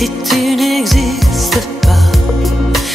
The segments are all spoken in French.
Si tu n'existes pas,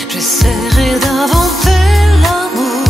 j'essaierai d'inventer l'amour.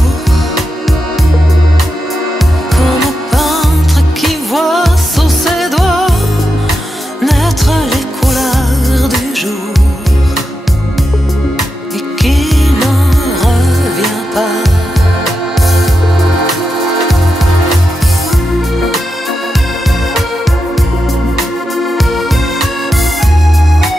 Comme un peintre qui voit sous ses doigts naître les couleurs du jour.